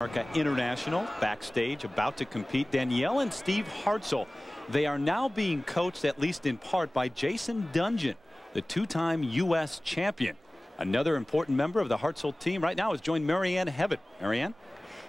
America International backstage about to compete. Danielle and Steve Hartsell. They are now being coached at least in part by Jason Dungjen, the two-time U.S. champion. Another important member of the Hartsell team right now is joined Marianne Heaven. Marianne?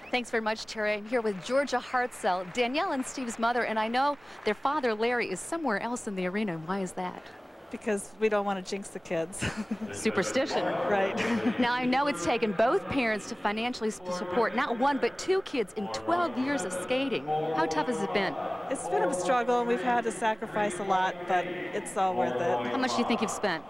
Thanks very much, Terry. I'm here with Georgia Hartsell, Danielle and Steve's mother, and I know their father, Larry, is somewhere else in the arena. Why is that? Because we don't want to jinx the kids. Superstition. right. now, I know it's taken both parents to financially support not one but two kids in 12 years of skating. How tough has it been? It's been a struggle, and we've had to sacrifice a lot, but it's all worth it. How much do you think you've spent?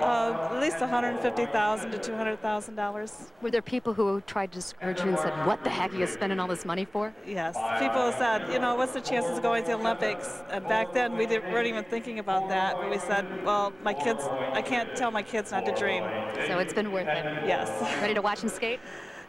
Uh, at least 150,000 to $200,000. Were there people who tried to discourage you and said, what the heck are you spending all this money for? Yes. People said, you know, what's the chances of going to the Olympics? And back then, we weren't even thinking about that. But we said, well, my kids, I can't tell my kids not to dream. So it's been worth it. Yes. Ready to watch them skate?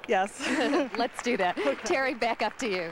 Yes. Let's do that. Terry, back up to you.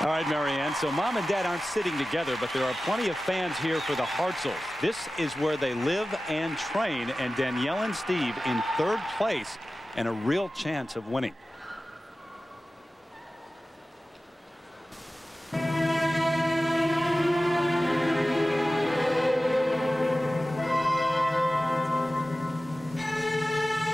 All right, Marianne. So mom and dad aren't sitting together, but there are plenty of fans here for the Hartsells. This is where they live and train, and Danielle and Steve in third place and a real chance of winning.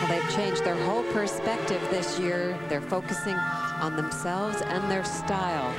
Well, they've changed their whole perspective this year. They're focusing on themselves and their style.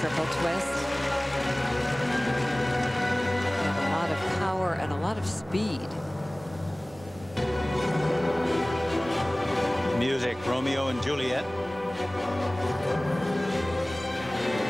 Triple twist. And a lot of power and a lot of speed. Music, Romeo and Juliet.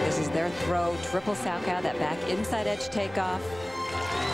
This is their throw, triple Salchow, that back inside edge takeoff.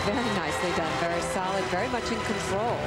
Very nicely done, very solid, very much in control.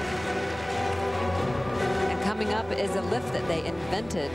And coming up is a lift that they invented,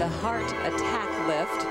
the Heart Attack Lift.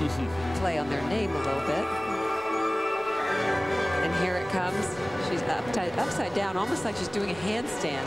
Play on their name a little bit. And here it comes. She's upside, upside down, almost like she's doing a handstand.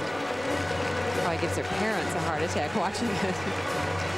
Probably gives her parents a heart attack watching it.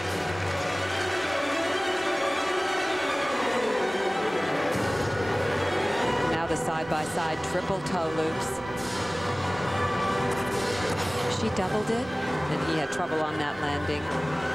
Side-by-side -side triple toe loops. She doubled it, and he had trouble on that landing.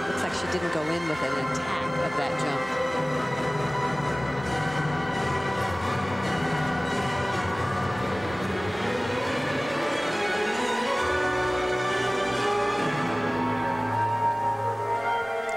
Looks like she didn't go in with an attack of that jump.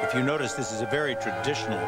If you notice, this is a very traditional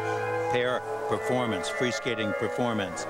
pair performance, free skating performance.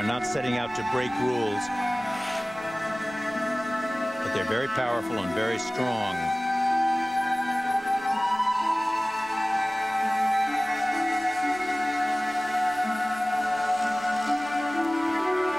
Are not setting out to break rules, but they're very powerful and very strong.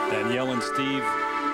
Danielle and Steve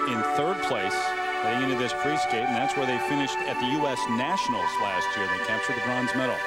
in third place heading into this free skate, and that's where they finished at the U.S. Nationals last year. They captured the bronze medal.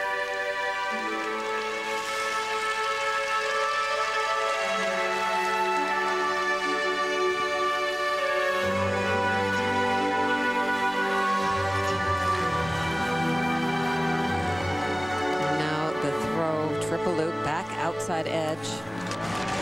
Outside edge.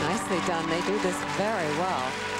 Nicely done. They do this very well.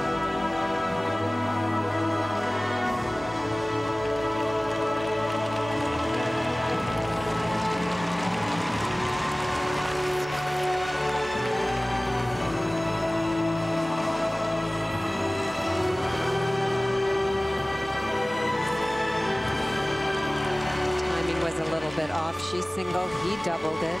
Bit off. She singled, he doubled it.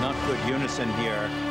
Not good unison here.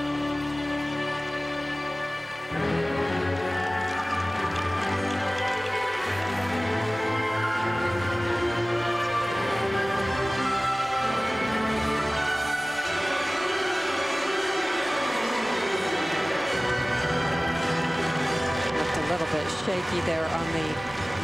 Shaky there on the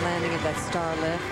landing of that star lift.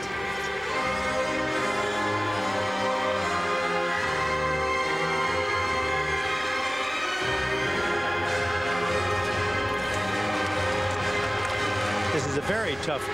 This is a very tough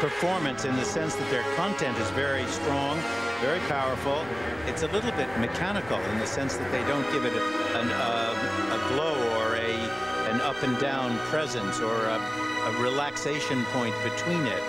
performance in the sense that their content is very strong, very powerful. It's a little bit mechanical in the sense that they don't give it a, an, uh, a glow or a an up and down presence or a, a relaxation point between it.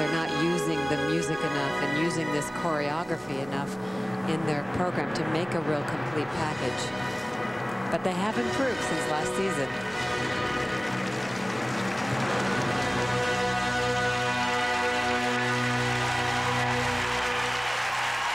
they're not using the music enough and using this choreography enough in their program to make a real complete package. But they have improved since last season.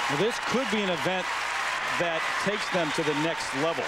Well, this could be an event that takes them to the next level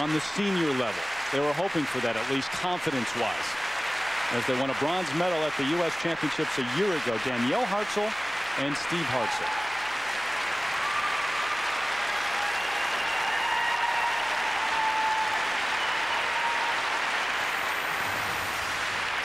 on the senior level. They were hoping for that, at least confidence-wise, as they won a bronze medal at the U.S. Championships a year ago. Danielle Hartsell and Steve Hartsell.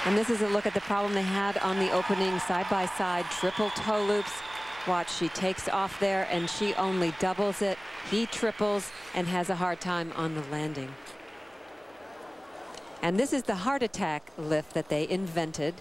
And this is a look at the problem they had on the opening side-by-side -side triple toe loops. Watch, she takes off there and she only doubles it. He triples and has a hard time on the landing. And this is the heart attack lift that they invented.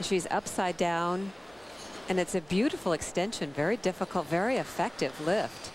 She's upside down and it's a beautiful extension, very difficult, very effective lift.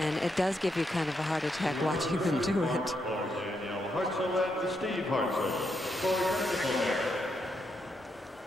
And it does give you kind of a heart attack watching them do it.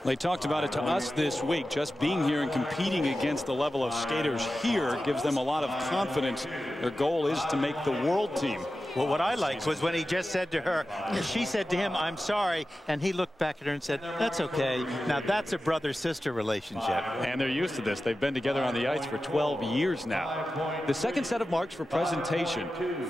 They talked about it to us this week. Just being here and competing against the level of skaters here gives them a lot of confidence. Their goal is to make the world team. Well, what I liked was when he just said to her, she said to him, I'm sorry, and he looked back at her and said, that's okay. Now, that's a brother-sister relationship. And they're used to this. They've been together on the ice for 12 years now. The second set of marks for presentation,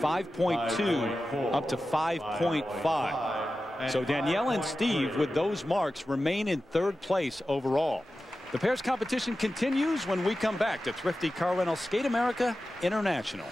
5.2 up to 5.5. So Danielle and Steve, with those marks, remain in third place overall. The pairs competition continues when we come back to Thrifty Car Rental Skate America International.